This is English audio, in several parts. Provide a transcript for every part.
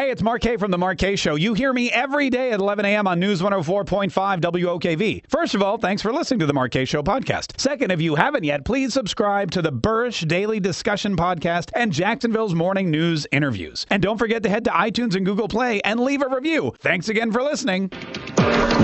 Hey, it's Mark Kaye from The Mark Kaye Show. You hear me every day at 11 a.m. on News 104.5 WOKV. First of all, thanks for listening to The Mark Kaye Show podcast. Second, if you haven't yet, please subscribe to the Buresh Daily Discussion podcast and Jacksonville's Morning News interviews. And don't forget to head to iTunes and Google Play and leave a review. Thanks again for listening.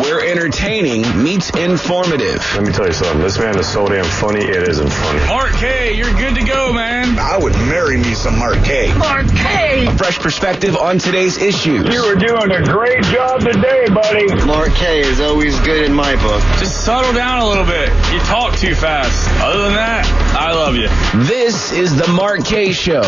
Where entertaining meets informative. Let me tell you something. This man is so damn funny, it isn't funny. Mark Kaye, you're good to go, man. I would marry me some Mark Kaye. Mark Kaye. A fresh perspective on today's issues. You were doing a great job today, buddy. Mark Kaye is always good in my book. Just settle down a little bit. You talk too fast. Other than that, I love you. This is the Mark Kaye Show.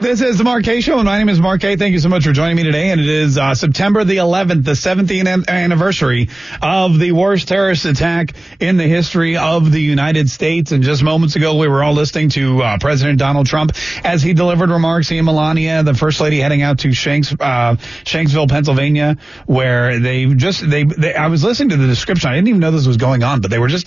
This is the Mark Kaye Show, and my name is Mark Kaye. Thank you so much for joining me today. And it is uh, September the 11th, the 17th anniversary of the worst terrorist attack in the history of the United States. And just moments ago, we were all listening to uh, President Donald Trump as he delivered remarks. He and Melania, the first lady, heading out to Shanks, uh, Shanksville, Pennsylvania, where they just they, they. I was listening to the description. I didn't even know this was going on, but they were just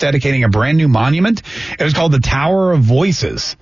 dedicating a brand new monument. It was called the Tower of Voices.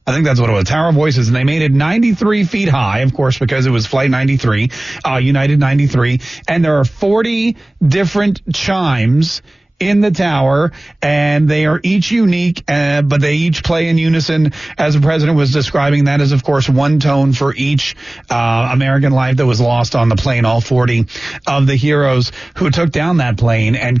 I think that's what it was. Tower of Voices, and they made it 93 feet high, of course, because it was Flight 93, uh, United 93, and there are 40 different chimes in the tower, and they are each unique, uh, but they each play in unison. As the president was describing, that is, of course, one tone for each uh, American life that was lost on the plane. All 40 of the heroes who took down that plane and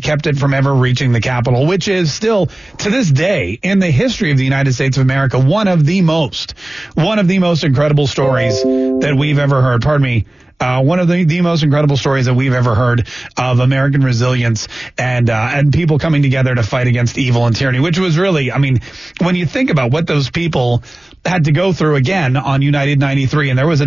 kept it from ever reaching the capital, which is still to this day in the history of the United States of America one of the most, one of the most incredible stories that we've ever heard. Pardon me. Uh, one of the, the most incredible stories that we've ever heard of American resilience and uh, and people coming together to fight against evil and tyranny, which was really, I mean, when you think about what those people had to go through again on United 93, and there was a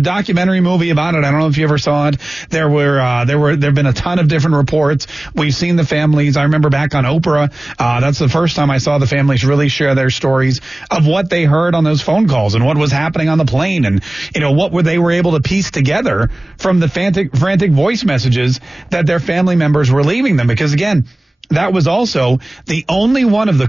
documentary movie about it. I don't know if you ever saw it. There were uh, there were there have been a ton of different reports. We've seen the families. I remember back on Oprah, uh, that's the first time I saw the families really share their stories of what they heard on those phone calls and what was happening on the plane, and you know what were they were able to piece together from the frantic frantic voice messages that their family members were leaving them. Because again that was also the only one of the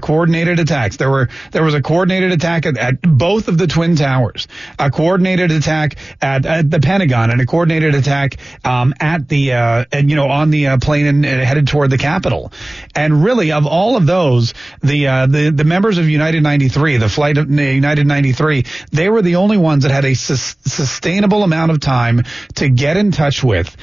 coordinated attacks. There were there was a coordinated attack at, at both of the twin towers, a coordinated attack at, at the Pentagon, and a coordinated attack um, at the uh, and you know on the uh, plane and, and, headed toward the Capitol. And really, of all of those, the uh, the the members of United 93, the flight of United 93, they were the only ones that had a sus- sustainable amount of time to get in touch with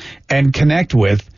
and connect with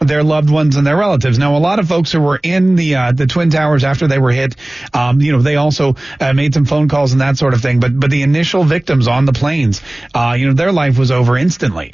their loved ones and their relatives. Now, a lot of folks who were in the uh, the twin towers after they were hit, um, you know, they also uh, made some phone calls and that sort of thing. But but the initial victims on the planes, uh, you know, their life was over instantly.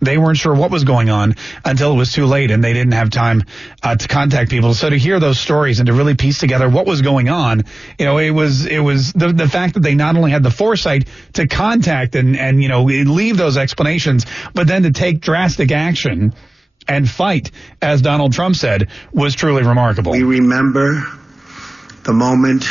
They weren't sure what was going on until it was too late, and they didn't have time uh, to contact people. So to hear those stories and to really piece together what was going on, you know, it was it was the the fact that they not only had the foresight to contact and and you know leave those explanations, but then to take drastic action and fight, as Donald Trump said, was truly remarkable. We remember the moment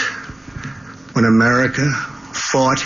when America fought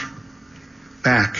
back.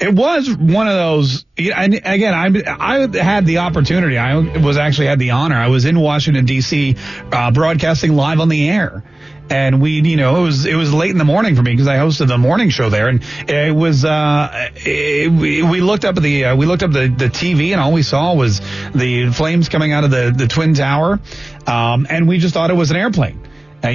It was one of those. And again, I, I had the opportunity. I was actually had the honor. I was in Washington D.C. Uh, broadcasting live on the air and we, you know, it was it was late in the morning for me because I hosted the morning show there, and it was uh, it, we, looked up at the uh, we looked up the the TV, and all we saw was the flames coming out of the the twin tower, um, and we just thought it was an airplane. And,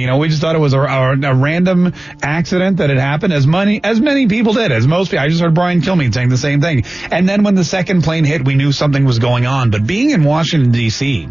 you know, we just thought it was a, a, a, random accident that had happened, as many as many people did, as most people. I just heard Brian Kilmeade saying the same thing. And then when the second plane hit, we knew something was going on. But being in Washington D.C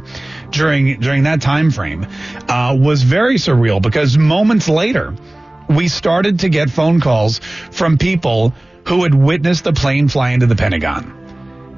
during during that time frame uh, was very surreal because moments later we started to get phone calls from people who had witnessed the plane fly into the Pentagon.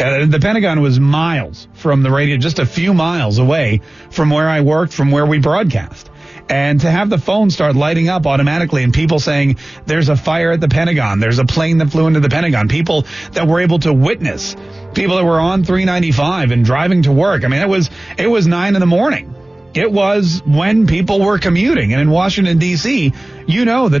Uh, the Pentagon was miles from the radio, just a few miles away from where I worked, from where we broadcast. And to have the phone start lighting up automatically and people saying there's a fire at the Pentagon, there's a plane that flew into the Pentagon, people that were able to witness, people that were on 395 and driving to work. I mean, it was, it was nine in the morning. It was when people were commuting. And in Washington, D.C., you know, the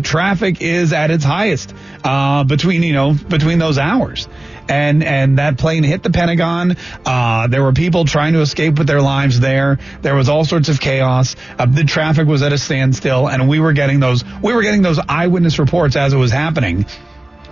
traffic is at its highest, uh, between, you know, between those hours and and that plane hit the Pentagon. Uh, there were people trying to escape with their lives there. There was all sorts of chaos. Uh, the traffic was at a standstill, and we were getting those we were getting those eyewitness reports as it was happening,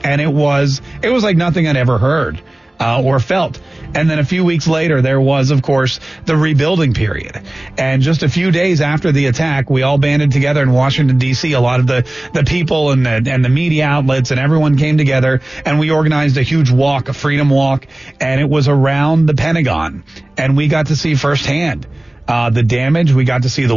and it was it was like nothing I'd ever heard uh, or felt. And then a few weeks later, there was, of course, the rebuilding period. And just a few days after the attack, we all banded together in Washington, D.C. A lot of the, the people and the, and the media outlets and everyone came together and we organized a huge walk, a freedom walk, and it was around the Pentagon. And we got to see firsthand uh, the damage. We got to see the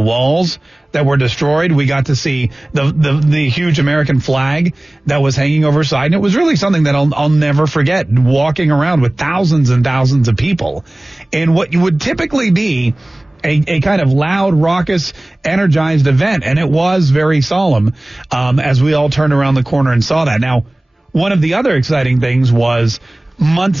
walls that were destroyed. We got to see the, the, the huge American flag that was hanging overside. And it was really something that I'll, I'll never forget walking around with thousands and thousands of people in what would typically be a, a kind of loud, raucous, energized event. And it was very solemn, um, as we all turned around the corner and saw that. Now, one of the other exciting things was months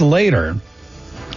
later,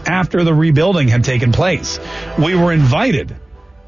after the rebuilding had taken place. We were invited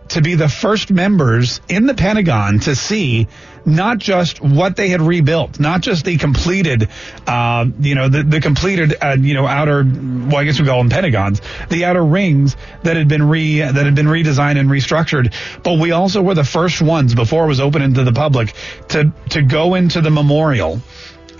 to be the first members in the Pentagon to see not just what they had rebuilt, not just the completed, uh, you know, the, the completed, uh, you know, outer, well, I guess we call them Pentagons, the outer rings that had been re, that had been redesigned and restructured. But we also were the first ones before it was open into the public to, to go into the memorial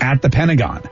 at the Pentagon.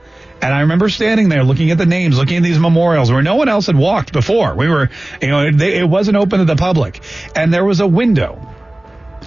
And I remember standing there looking at the names, looking at these memorials where no one else had walked before. We were, you know, it, it wasn't open to the public. And there was a window.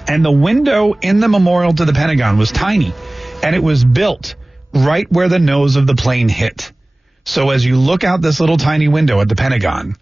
And the window in the memorial to the Pentagon was tiny. And it was built right where the nose of the plane hit. So as you look out this little tiny window at the Pentagon,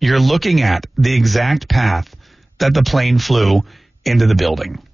you're looking at the exact path that the plane flew into the building.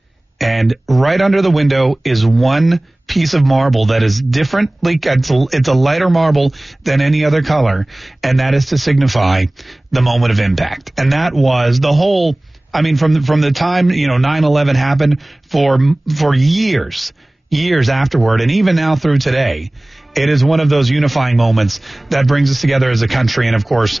And right under the window is one piece of marble that is different. Like it's a, it's a lighter marble than any other color. And that is to signify the moment of impact. And that was the whole, I mean, from the, from the time, you know, 9-11 happened for, for years, years afterward. And even now through today, it is one of those unifying moments that brings us together as a country, and of course,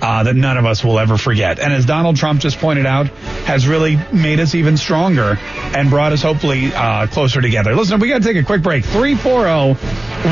uh, that none of us will ever forget. And as Donald Trump just pointed out, has really made us even stronger and brought us hopefully uh, closer together. Listen, we got to take a quick break. 340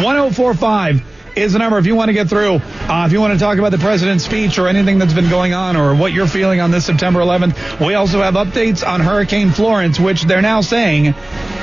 1045 is the number if you want to get through. Uh, if you want to talk about the president's speech or anything that's been going on or what you're feeling on this September 11th, we also have updates on Hurricane Florence, which they're now saying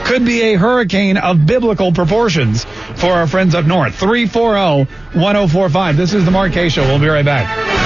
could be a hurricane of biblical proportions for our friends up north. 340 1045. This is the Mark Kaye Show. We'll be right back.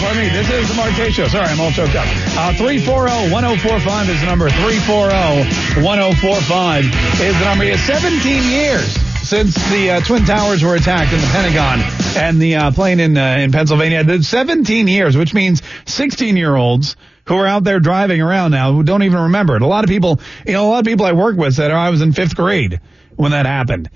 Pardon me. This is the Mark Kaye Show. Sorry, I'm all choked up. Uh, 340-1045 is the number. 340-1045 is the number. It's 17 years since the uh, Twin Towers were attacked in the Pentagon and the uh, plane in uh, in Pennsylvania. 17 years, which means 16 year olds who are out there driving around now who don't even remember it. A lot of people, you know, a lot of people I work with said, oh, I was in fifth grade when that happened.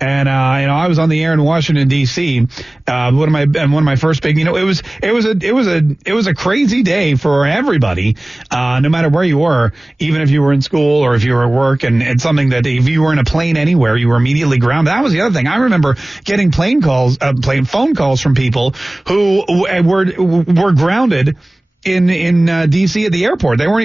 And, uh, you know, I was on the air in Washington D.C. Uh, one of my, and one of my first big, you know, it was, it was a, it was a, it was a crazy day for everybody, uh, no matter where you were, even if you were in school or if you were at work and it's something that if you were in a plane anywhere, you were immediately grounded. That was the other thing. I remember getting plane calls, uh, plane phone calls from people who were, were grounded in in uh, DC at the airport. They weren't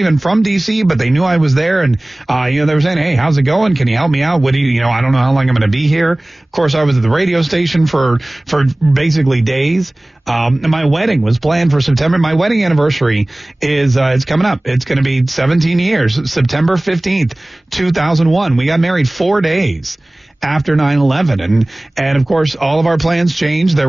even from DC, but they knew I was there, and uh, you know they were saying, "Hey, how's it going? Can you help me out? What do you you know? I don't know how long I'm going to be here." Of course, I was at the radio station for for basically days. Um, my wedding was planned for September. My wedding anniversary is uh, it's coming up. It's going to be 17 years, September 15th, 2001. We got married four days after 9/11 and and of course all of our plans changed. There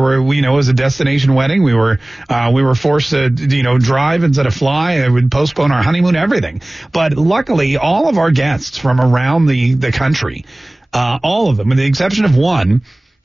were you know as a destination wedding. We were uh, we were forced to you know drive instead of fly. And would postpone our honeymoon everything. But luckily all of our guests from around the the country uh, all of them with the exception of one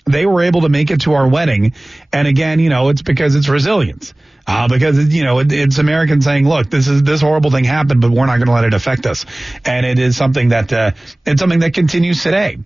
they were able to make it to our wedding. And again you know it's because it's resilience. Uh, because you know it, it's Americans saying, "Look, this is this horrible thing happened, but we're not going to let it affect us," and it is something that uh, it's something that continues today.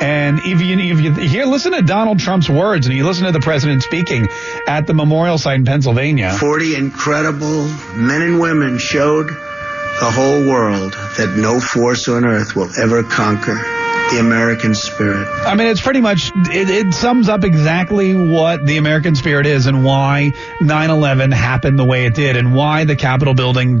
And if you if you hear listen to Donald Trump's words and you listen to the president speaking at the memorial site in Pennsylvania, forty incredible men and women showed the whole world that no force on earth will ever conquer the American spirit. I mean, it's pretty much, it, it, sums up exactly what the American spirit is and why 9-11 happened the way it did and why the Capitol building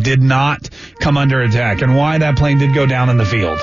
did not come under attack and why that plane did go down in the field.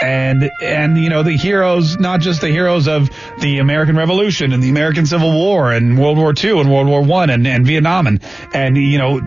And and you know the heroes, not just the heroes of the American Revolution and the American Civil War and World War II and World War One and, and Vietnam and and you know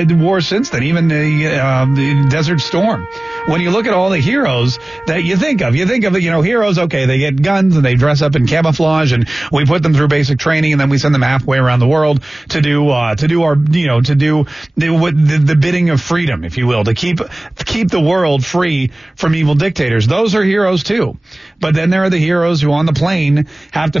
wars since then, even the, uh, the Desert Storm. When you look at all the heroes that you think of, you think of you know heroes. Okay, they get guns and they dress up in camouflage, and we put them through basic training, and then we send them halfway around the world to do uh, to do our you know to do the, the, the bidding of freedom, if you will, to keep to keep the world free from evil dictators. Those are heroes too. But then there are the heroes who on the plane have to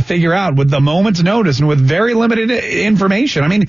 figure out with the moment's notice and with very limited information. I mean,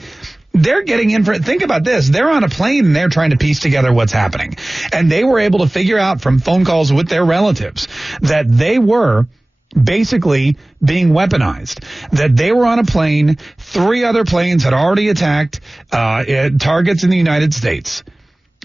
they're getting in for think about this they're on a plane and they're trying to piece together what's happening and they were able to figure out from phone calls with their relatives that they were basically being weaponized. That they were on a plane, three other planes had already attacked uh, targets in the United States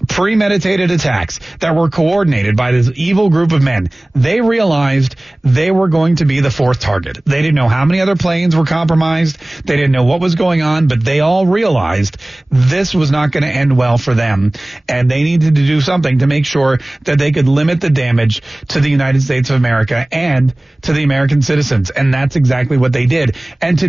premeditated attacks that were coordinated by this evil group of men. They realized they were going to be the fourth target. They didn't know how many other planes were compromised. They didn't know what was going on, but they all realized this was not going to end well for them. And they needed to do something to make sure that they could limit the damage to the United States of America and to the American citizens. And that's exactly what they did. And to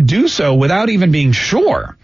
do so without even being sure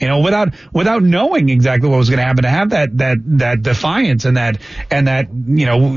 you know, without without knowing exactly what was going to happen, to have that that that defiance and that and that you know,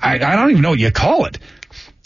I, I don't even know what you call it,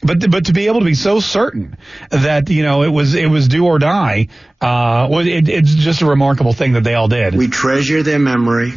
but but to be able to be so certain that you know it was it was do or die, uh, it, it's just a remarkable thing that they all did. We treasure their memory,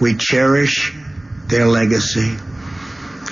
we cherish their legacy,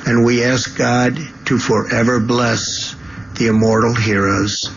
and we ask God to forever bless the immortal heroes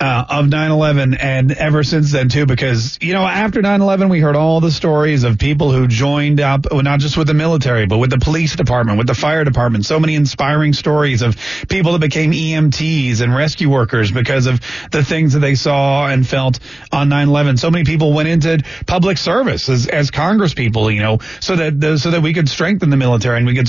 uh, of 9-11 and ever since then too because you know after 9-11 we heard all the stories of people who joined up not just with the military but with the police department with the fire department. So many inspiring stories of people that became EMTs and rescue workers because of the things that they saw and felt on 9-11 so many people went into public service as, as congress people you know so that so that we could strengthen the military and we could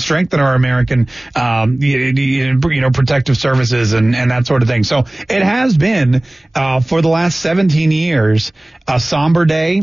strengthen our American um, you, you know protective services and, and that sort of thing. So it has been uh, for the last 17 years, a somber day.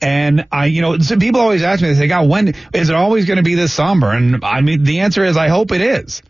And I, you know, people always ask me, they say, God, when is it always going to be this somber? And I mean, the answer is, I hope it is.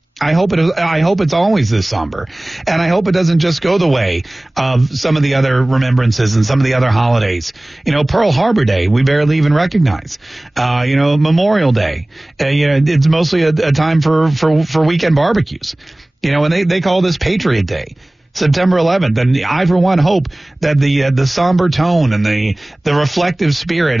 I hope it is, I hope it's always this somber. And I hope it doesn't just go the way of some of the other remembrances and some of the other holidays. You know, Pearl Harbor Day, we barely even recognize. Uh, you know, Memorial Day, uh, you know, it's mostly a, a time for, for, for weekend barbecues. You know, and they, they call this Patriot Day. September 11th. And I, for one, hope that the uh, the somber tone and the the reflective spirit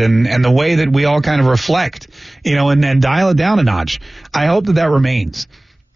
and and the way that we all kind of reflect, you know, and and dial it down a notch. I hope that that remains.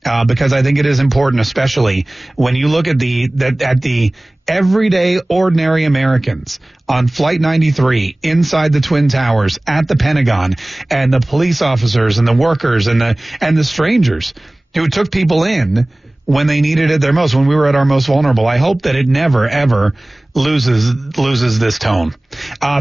Uh, because I think it is important, especially when you look at the that at the everyday ordinary Americans on Flight 93 inside the Twin Towers at the Pentagon and the police officers and the workers and the and the strangers who took people in when they needed it their most, when we were at our most vulnerable. I hope that it never, ever loses loses this tone. Uh,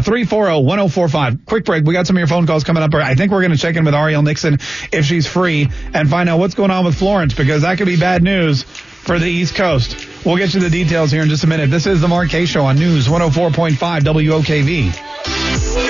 340-1045. Quick break. We got some of your phone calls coming up. I think we're going to check in with Ariel Nixon if she's free and find out what's going on with Florence because that could be bad news for the East Coast. We'll get you the details here in just a minute. This is the Mark Kaye Show on News 104.5 WOKV.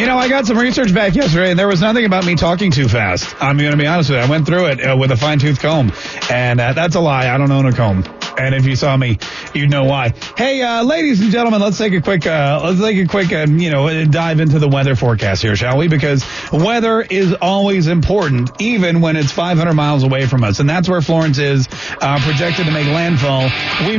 You know, I got some research back yesterday, and there was nothing about me talking too fast. I'm going to be honest with you. I went through it uh, with a fine tooth comb, and uh, that's a lie. I don't own a comb. And if you saw me, you'd know why. Hey, uh, ladies and gentlemen, let's take a quick, uh, let's take a quick, um, you know, dive into the weather forecast here, shall we? Because weather is always important, even when it's 500 miles away from us. And that's where Florence is uh, projected to make landfall. We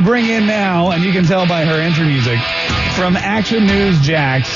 bring in now, and you can tell by her entry music, from Action News Jax,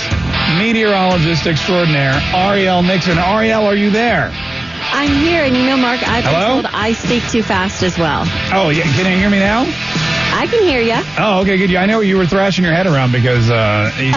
meteorologist extraordinaire, Ariel Nixon. Ariel, are you there? I'm here, and you know, Mark, I've Hello? been told I speak too fast as well. Oh, yeah. Can you hear me now? I can hear you. Oh, okay, good. I know you were thrashing your head around because uh, you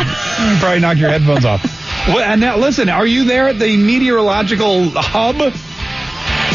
probably knocked your headphones off. Well, and now, listen, are you there at the meteorological hub?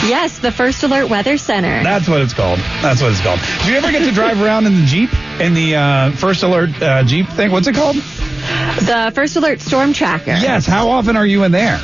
Yes, the First Alert Weather Center. That's what it's called. That's what it's called. Do you ever get to drive around in the Jeep? In the uh, First Alert uh, Jeep thing? What's it called? The First Alert Storm Tracker. Yes. How often are you in there?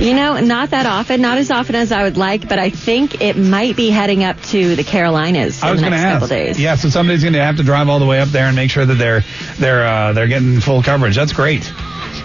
You know, not that often, not as often as I would like, but I think it might be heading up to the Carolinas I was going to ask. days. Yeah, so somebody's going to have to drive all the way up there and make sure that they're they're uh, they're getting full coverage. That's great.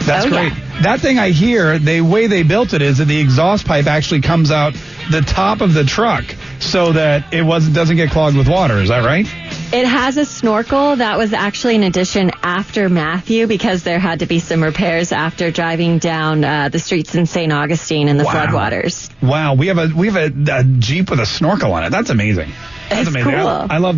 That's Oh, great. yeah. That thing I hear, the way they built it is that the exhaust pipe actually comes out the top of the truck so that it was doesn't get clogged with water. Is that right? It has a snorkel. That was actually an addition after Matthew because there had to be some repairs after driving down uh, the streets in St. Augustine in the Wow. floodwaters. Wow, we have a we have a, a Jeep with a snorkel on it. That's amazing. That's It's amazing. I- cool. I, love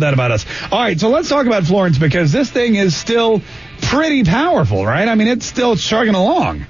that about us. All right, so let's talk about Florence because this thing is still pretty powerful, right? I mean, it's still chugging along.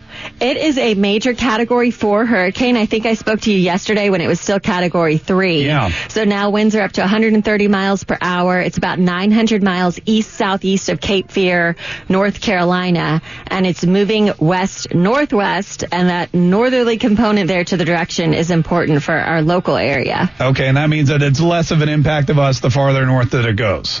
It is a major category four hurricane. I think I spoke to you yesterday when it was still category three. Yeah. So now winds are up to 130 miles per hour. It's about 900 miles east southeast of Cape Fear, North Carolina, and it's moving west northwest. And that northerly component there to the direction is important for our local area. Okay, and that means that it's less of an impact of us the farther north that it goes.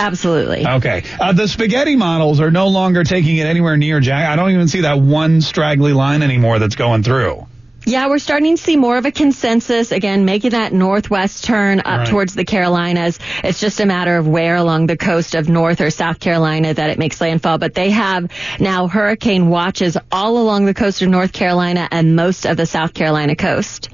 Absolutely. Okay. Uh, the spaghetti models are no longer taking it anywhere near Jack. I don't even see that one straggly line anymore that's going through. Yeah, we're starting to see more of a consensus again, making that northwest turn up Right. towards the Carolinas. It's just a matter of where along the coast of North or South Carolina that it makes landfall. But they have now hurricane watches all along the coast of North Carolina and most of the South Carolina coast.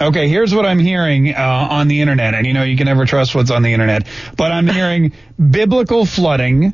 Okay, here's what I'm hearing uh, on the internet, and you know you can never trust what's on the internet, but I'm hearing biblical flooding.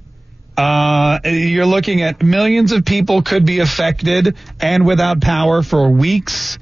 Uh, you're looking at millions of people could be affected and without power for weeks.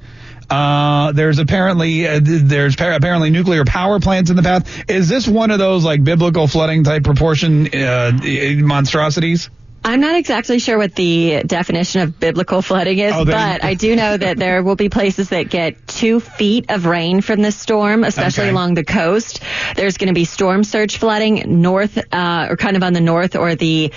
Uh, there's apparently uh, there's par- apparently nuclear power plants in the path. Is this one of those like biblical flooding type proportion uh, monstrosities? I'm not exactly sure what the definition of biblical flooding is, Oh, but I do know that there will be places that get two feet of rain from this storm, especially Okay. along the coast. There's going to be storm surge flooding north, uh, or kind of on the north or the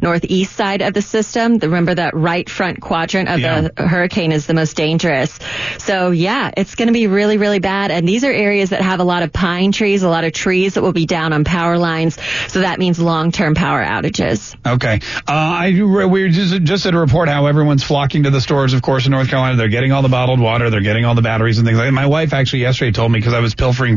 northeast side of the system. Remember that right front quadrant of Yeah. the hurricane is the most dangerous. So yeah, it's going to be really, really bad. And these are areas that have a lot of pine trees, a lot of trees that will be down on power lines. So that means long-term power outages. Okay. Uh, I we just just did a report how everyone's flocking to the stores. Of course, in North Carolina, they're getting all the bottled water, they're getting all the batteries and things like that. My wife actually yesterday told me because I was pilfering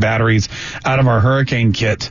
batteries out of our hurricane kit.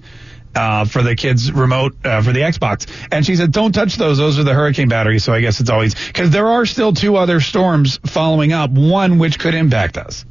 Uh, for the kids' remote uh, for the Xbox, and she said, "Don't touch those; those are the hurricane batteries." So I guess it's always because there are still two other storms following up, one which could impact us.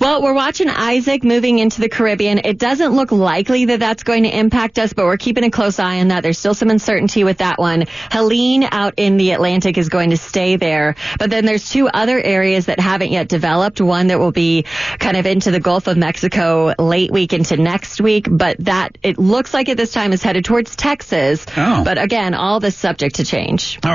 Well, we're watching Isaac moving into the Caribbean. It doesn't look likely that that's going to impact us, but we're keeping a close eye on that. There's still some uncertainty with that one. Helene out in the Atlantic is going to stay there, but then there's two other areas that haven't yet developed. One that will be kind of into the Gulf of Mexico late week into next week, but that it looks like at this time is headed towards Texas. Oh. But again, all this subject to change. All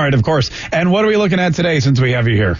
right, of course. And what are we looking at today since we have you here?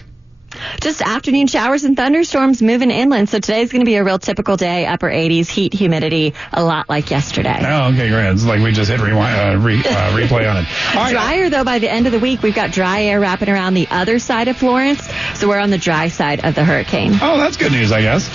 Just afternoon showers and thunderstorms moving inland. So today's going to be a real typical day, upper 80s, heat, humidity, a lot like yesterday. Oh, okay, great. It's like we just hit rewind, uh, re, uh, replay on it. All right. Drier though by the end of the week, we've got dry air wrapping around the other side of Florence. So we're on the dry side of the hurricane. Oh, that's good news, I guess.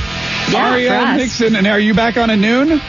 Yeah, Ariel. Nixon, and are you back on at noon?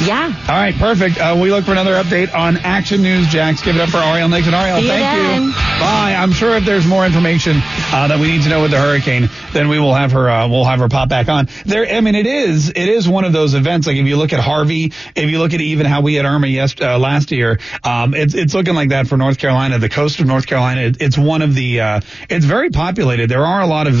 Yeah. All right, perfect. Uh, we look for another update on Action News Jax. Give it up for Ariel Nixon. Ariel, See you thank then. you. Bye. I'm sure if there's more information uh, that we need to know with the hurricane, then we will have her. Uh, we'll have her pop back on. There. I mean, it is. It is one of those events. Like if you look at Harvey, if you look at even how we had Irma yes, uh, last year, um, it's it's looking like that for North Carolina. The coast of North Carolina. It, it's one of the. Uh, it's very populated. There are a lot of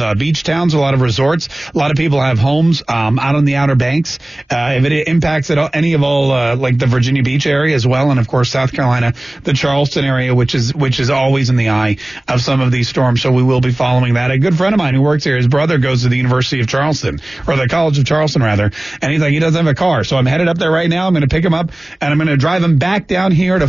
uh, beach towns, a lot of resorts. A lot of people have homes um, out on the Outer Banks. Uh, if it impacts at all, any of all uh, like the Virginia Beach area as well, and of course South Carolina, the Charleston area, which is which is always in the eye of some of these storms. So we will be following that. A good friend of mine who works here, his brother goes to the University of Charleston or the College of Charleston rather, and he's like he doesn't have a car, so I'm headed up there right now. I'm going to pick him up and I'm going to drive him back down here to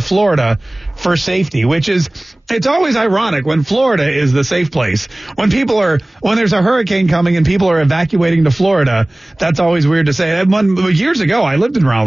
Florida for safety, which is it's always ironic when Florida is the safe place. When people are when there's a hurricane coming and people are evacuating to Florida, that's always weird to say. And One years ago, I lived in Raleigh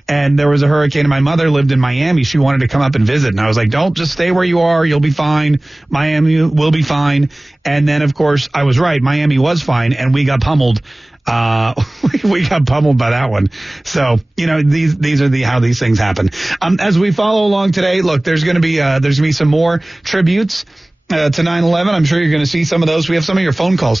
and there was a hurricane and my mother lived in Miami. She wanted to come up and visit and I was like, "Don't just stay where you are. You'll be fine. Miami will be fine." And then of course, I was right. Miami was fine and we got pummeled uh, we got pummeled by that one. So, you know, these, these are the, how these things happen. Um, as we follow along today, look, there's going to be, uh, there's going to be some more tributes. Uh, to 9-11. I'm sure you're going to see some of those. We have some of your phone calls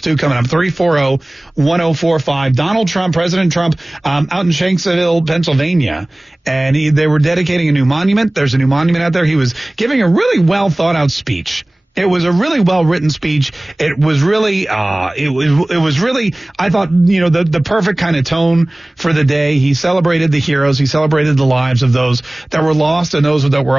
too coming up. 340-1045. Donald Trump, President Trump, um, out in Shanksville, Pennsylvania. And he, they were dedicating a new monument. There's a new monument out there. He was giving a really well thought out speech. It was a really well written speech. It was really, uh, it was, it was really, I thought, you know, the, the perfect kind of tone for the day. He celebrated the heroes. He celebrated the lives of those that were lost and those that were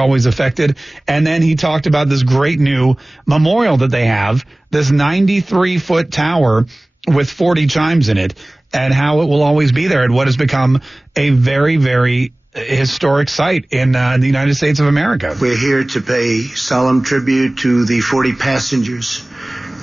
always affected. And then he talked about this great new memorial that they have, this 93 foot tower with 40 chimes in it and how it will always be there and what has become a very, very historic site in uh, the United States of America. We're here to pay solemn tribute to the 40 passengers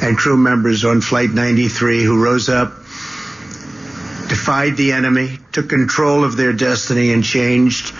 and crew members on Flight 93 who rose up, defied the enemy, took control of their destiny, and changed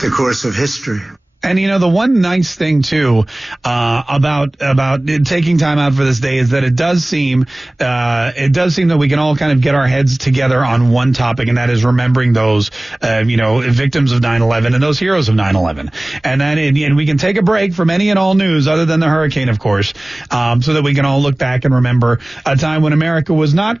the course of history. And you know the one nice thing too uh, about about taking time out for this day is that it does seem uh, it does seem that we can all kind of get our heads together on one topic, and that is remembering those uh, you know victims of 9/11 and those heroes of 9/11, and then and we can take a break from any and all news other than the hurricane, of course, um, so that we can all look back and remember a time when America was not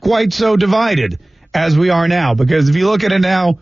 quite so divided as we are now. Because if you look at it now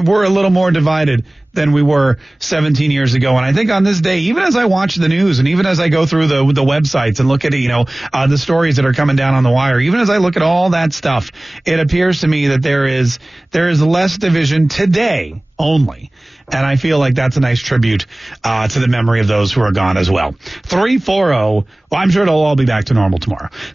we're a little more divided than we were 17 years ago. And I think on this day, even as I watch the news and even as I go through the the websites and look at you know uh, the stories that are coming down on the wire, even as I look at all that stuff, it appears to me that there is there is less division today only. And I feel like that's a nice tribute uh, to the memory of those who are gone as well. 340, well, I'm sure it'll all be back to normal tomorrow.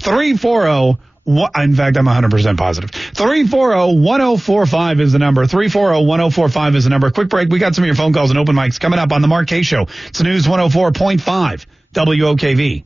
340 in fact, I'm 100% positive. 340-1045 is the number. 340-1045 is the number. Quick break. We got some of your phone calls and open mics coming up on the Mark Kaye Show. It's News 104.5 WOKV.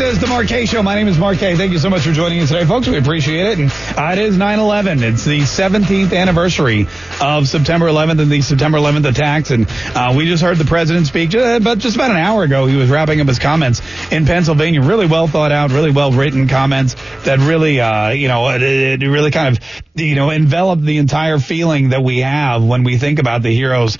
Is the Mark Show. My name is Mark Kaye. Thank you so much for joining us today, folks. We appreciate it. And uh, it is 9-11. It's the 17th anniversary of September 11th and the September 11th attacks. And uh, we just heard the president speak, uh, but just about an hour ago, he was wrapping up his comments in Pennsylvania. Really well thought out, really well written comments that really, uh, you know, it, it really kind of, you know, enveloped the entire feeling that we have when we think about the heroes,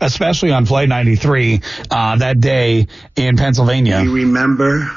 especially on Flight 93 uh, that day in Pennsylvania. We remember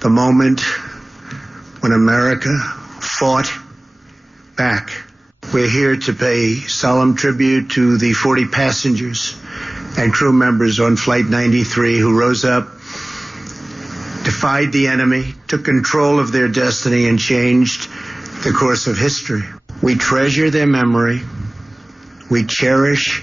the moment when America fought back. We're here to pay solemn tribute to the 40 passengers and crew members on Flight 93 who rose up, defied the enemy, took control of their destiny, and changed the course of history. We treasure their memory. We cherish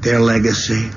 their legacy.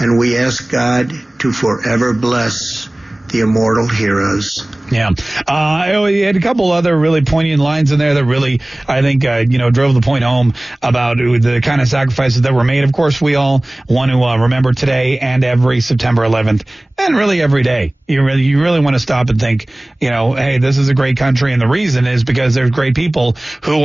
And we ask God to forever bless the immortal heroes. Yeah. Uh, he had a couple other really poignant lines in there that really, I think, uh, you know, drove the point home about the kind of sacrifices that were made. Of course, we all want to uh, remember today and every September 11th and really every day. You really, you really want to stop and think, you know, hey, this is a great country. And the reason is because there's great people who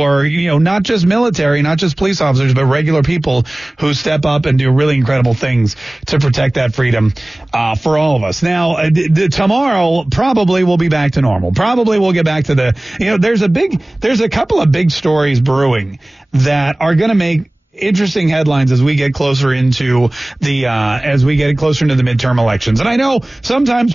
are, you know, not just military, not just police officers, but regular people who step up and do really incredible things to protect that freedom, uh, for all of us. Now, uh, d- d- tomorrow probably we'll be back to normal. Probably we'll get back to the, you know, there's a big, there's a couple of big stories brewing that are going to make interesting headlines as we get closer into the uh, as we get closer into the midterm elections. And I know sometimes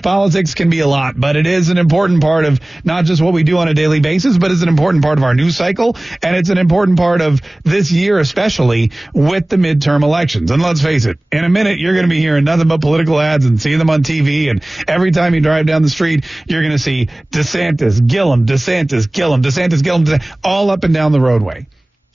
politics can be a lot, but it is an important part of not just what we do on a daily basis, but it's an important part of our news cycle, and it's an important part of this year, especially with the midterm elections. And let's face it, in a minute you're going to be hearing nothing but political ads and seeing them on TV, and every time you drive down the street, you're going to see DeSantis, Gillum, DeSantis, Gillum, DeSantis, Gillum, DeSantis, all up and down the roadway.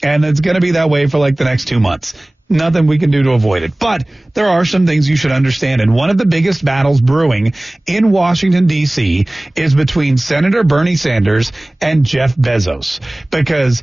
And it's going to be that way for like the next two months. Nothing we can do to avoid it. But there are some things you should understand. And one of the biggest battles brewing in Washington, D.C. is between Senator Bernie Sanders and Jeff Bezos. Because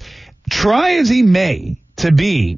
try as he may to be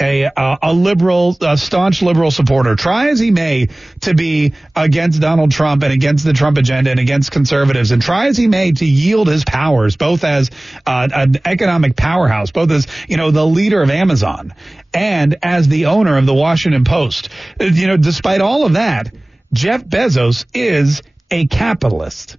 a uh, a liberal, a staunch liberal supporter, try as he may to be against Donald Trump and against the Trump agenda and against conservatives, and try as he may to yield his powers, both as uh, an economic powerhouse, both as you know the leader of Amazon and as the owner of the Washington Post. You know, despite all of that, Jeff Bezos is a capitalist.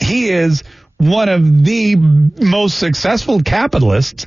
He is one of the most successful capitalists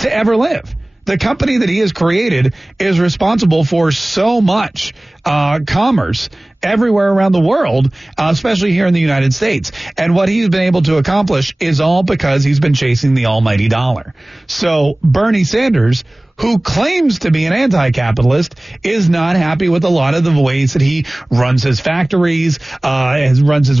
to ever live the company that he has created is responsible for so much uh, commerce everywhere around the world, uh, especially here in the United States. And what he's been able to accomplish is all because he's been chasing the almighty dollar. So Bernie Sanders, who claims to be an anti-capitalist, is not happy with a lot of the ways that he runs his factories, uh, runs his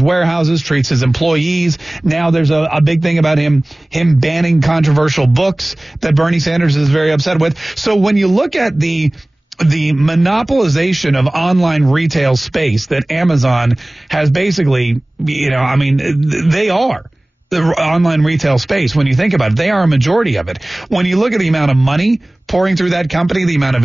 warehouses, treats his employees. Now there's a, a big thing about him, him banning controversial books that Bernie Sanders is very upset with. So when you look at the the monopolization of online retail space that Amazon has basically, you know, I mean, they are the online retail space. When you think about it, they are a majority of it. When you look at the amount of money pouring through that company, the amount of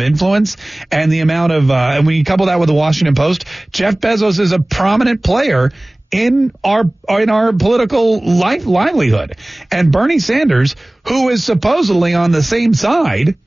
influence, and the amount of, uh, and when you couple that with the Washington Post, Jeff Bezos is a prominent player in our in our political life livelihood. And Bernie Sanders, who is supposedly on the same side,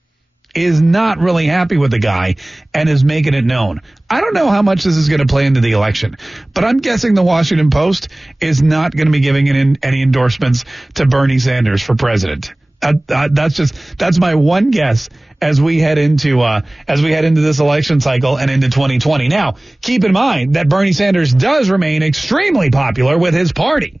is not really happy with the guy and is making it known. I don't know how much this is going to play into the election, but I'm guessing the Washington Post is not going to be giving in, any endorsements to Bernie Sanders for president. Uh, uh, that's just that's my one guess as we head into uh, as we head into this election cycle and into 2020. Now, keep in mind that Bernie Sanders does remain extremely popular with his party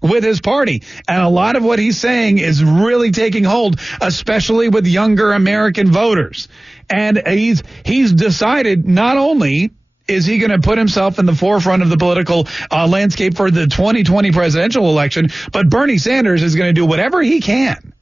with his party. And a lot of what he's saying is really taking hold, especially with younger American voters. And he's, he's decided not only is he going to put himself in the forefront of the political uh, landscape for the 2020 presidential election, but Bernie Sanders is going to do whatever he can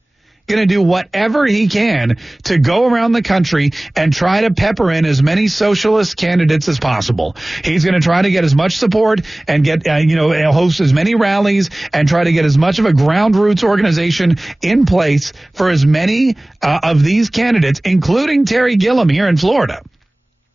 going to do whatever he can to go around the country and try to pepper in as many socialist candidates as possible. He's going to try to get as much support and get, uh, you know, host as many rallies and try to get as much of a ground roots organization in place for as many uh, of these candidates, including Terry Gillum here in Florida.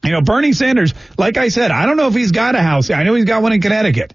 You know, Bernie Sanders, like I said, I don't know if he's got a house. I know he's got one in Connecticut.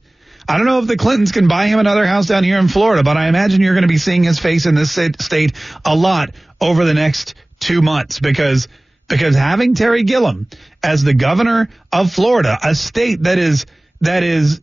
I don't know if the Clintons can buy him another house down here in Florida, but I imagine you're going to be seeing his face in this state a lot over the next two months because because having Terry Gillum as the governor of Florida, a state that is that is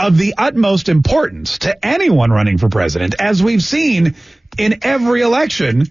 of the utmost importance to anyone running for president, as we've seen in every election,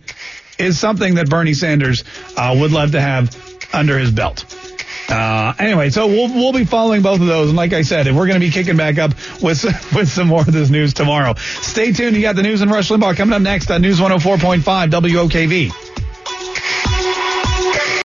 is something that Bernie Sanders uh, would love to have under his belt. Uh, anyway, so we'll we'll be following both of those, and like I said, we're going to be kicking back up with with some more of this news tomorrow. Stay tuned. You got the news and Rush Limbaugh coming up next on News 104.5 WOKV.